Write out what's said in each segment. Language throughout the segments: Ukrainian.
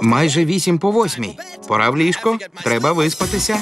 Майже вісім по восьмій. Пора в ліжко. Треба виспатися.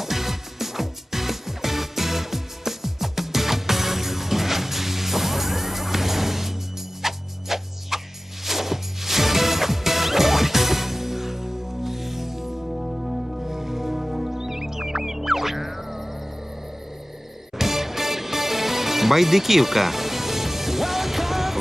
Байдиківка.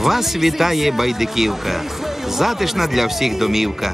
Вас вітає байдиківка. Затишна для всіх домівка.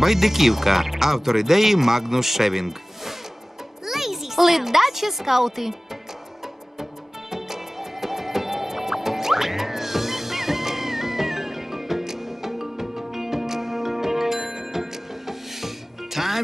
Байдиківка. Автор ідеї Магнус Шевінг. Ледачі скаути.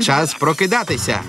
Час прокидатися.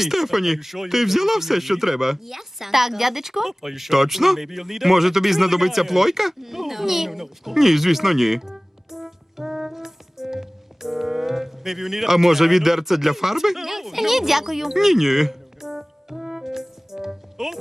Стефані, ти взяла все, що треба? Так, дядечку? Точно? Може, тобі знадобиться плойка? Ні. Ні, звісно, ні. А може, відерце для фарби? Ні, дякую. Ні, ні.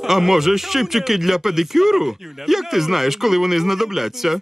А може, щипчики для педикюру? Як ти знаєш, коли вони знадобляться?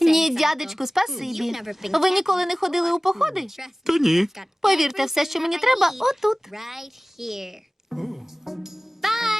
Ні, дядечку, спасибі. Ви ніколи не ходили у походи? Та ні. Повірте, все, що мені треба, отут.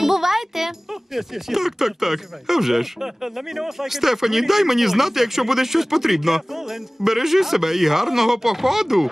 Бувайте. Так, так, так. А вже ж. Стефані, дай мені знати, якщо буде щось потрібно. Бережи себе і гарного походу.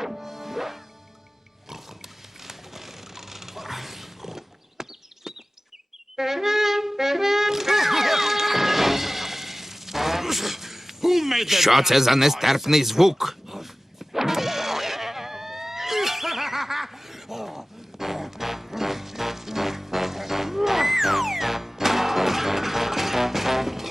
Що це за нестерпний звук?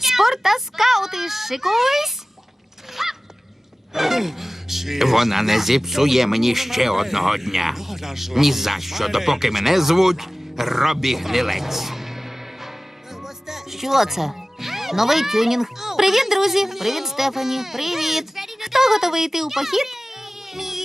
Спорт та скаути, шикуйсь. Вона не зіпсує мені ще одного дня. Ні за що, допоки мене звуть Робі Гнилець. Що це? Новий тюнінг. Привіт, друзі. Привіт, Стефані. Привіт. Хто готовий йти у похід?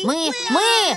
Ми. Ми.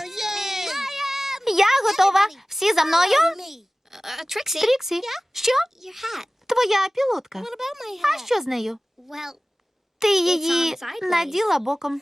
Я готова. Всі за мною? Тріксі, що? Твоя пілотка. А що з нею? Ти її наділа боком.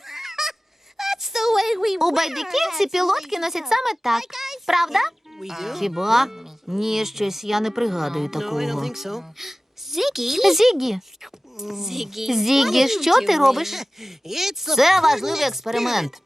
У байдиківці пілотки носять саме так. Правда? Хіба? Ні, щось я не пригадую такого. Зігі, Зігі, що ти робиш? Це важливий експеримент.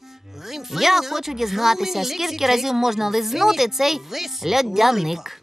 Я хочу дізнатися, скільки разів можна лизнути цей льодяник.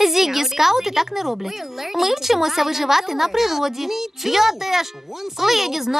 Зігі скаути так не роблять. Ми вчимося виживати на природі. Я теж. Коли я дізнаюся,